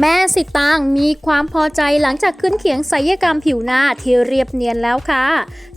แม่สิตางมีความพอใจหลังจากขึ้นเขียงศัลยกรรมผิวหน้าที่เรียบเนียนแล้วค่ะ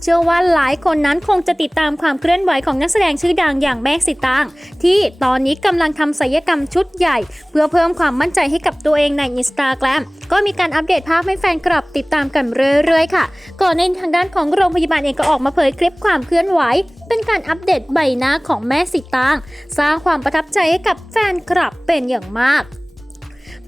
เชื่อว่าหลายคนนั้นคงจะติดตามความเคลื่อนไหวของนักแสดงชื่อดังอย่างแม่สิตางที่ตอนนี้กำลังทำศัลยกรรมชุดใหญ่ เพื่อเพิ่มความมั่นใจให้กับตัวเองในอินสตาแกรมก็มีการอัปเดตภาพให้แฟนคลับติดตามกันเรื่อยๆค่ะ ก่อนในทางด้านของโรงพยาบาลเองก็ออกมาเผยคลิปความเคลื่อนไหว เป็นการอัปเดตใบหน้าของแม่สิตางสร้างความประทับใจให้กับแฟนคลับเป็นอย่างมาก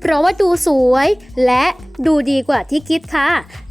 เพราะว่าดูสวยและดูดีกว่าที่คิดค่ะ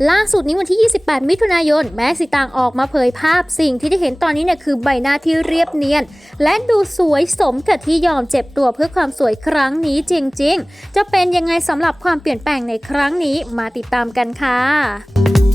ล่าสุดนี้วันที่ 28 มิถุนายน แม่สิตางออกมาเผยภาพสิ่งที่ได้เห็นตอนนี้เนี่ยคือใบหน้าที่เรียบเนียน และดูสวยสมกับที่ยอมเจ็บตัวเพื่อความสวยครั้งนี้จริง ๆ จะเป็นยังไงสำหรับความเปลี่ยนแปลงในครั้งนี้มาติดตามกันค่ะ